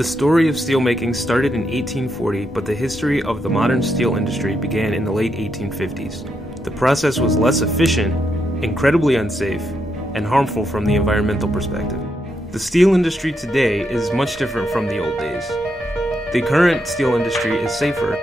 The story of steelmaking started in 1840, but the history of the modern steel industry began in the late 1850s. The process was less efficient, incredibly unsafe, and harmful from the environmental perspective. The steel industry today is much different from the old days. The current steel industry is safer,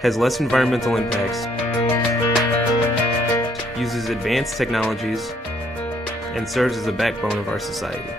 has less environmental impacts, uses advanced technologies, and serves as a backbone of our society.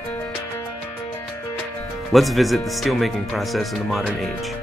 Let's visit the steelmaking process in the modern age.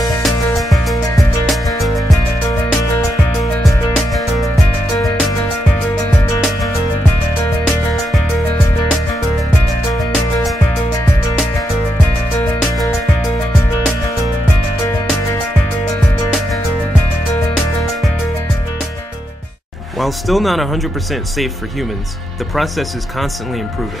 While still not 100% safe for humans, the process is constantly improving.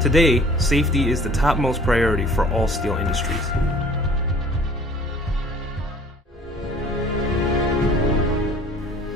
Today, safety is the topmost priority for all steel industries.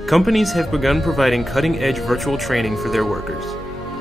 Companies have begun providing cutting edge virtual training for their workers.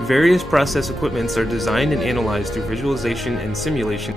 Various process equipments are designed and analyzed through visualization and simulation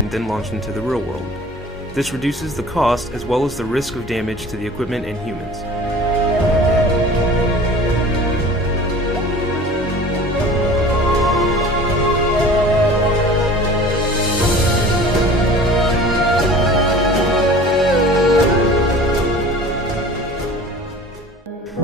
and then launched into the real world. This reduces the cost as well as the risk of damage to the equipment and humans.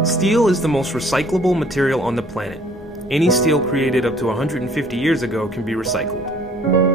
Steel is the most recyclable material on the planet. Any steel created up to 150 years ago can be recycled.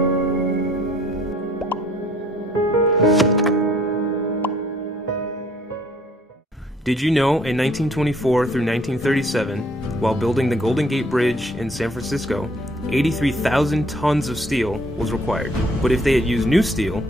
Did you know in 1924 through 1937, while building the Golden Gate Bridge in San Francisco, 83,000 tons of steel was required? But if they had used new steel,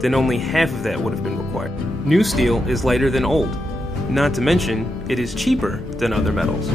then only half of that would have been required. New steel is lighter than old, not to mention, it is cheaper than other metals.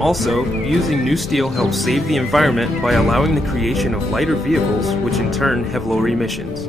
Also, using new steel helps save the environment by allowing the creation of lighter vehicles, which in turn have lower emissions.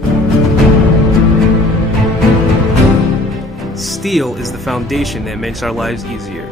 Steel is the foundation that makes our lives easier.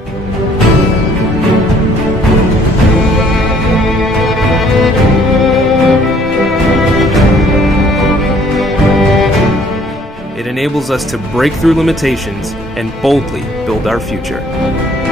It enables us to break through limitations and boldly build our future.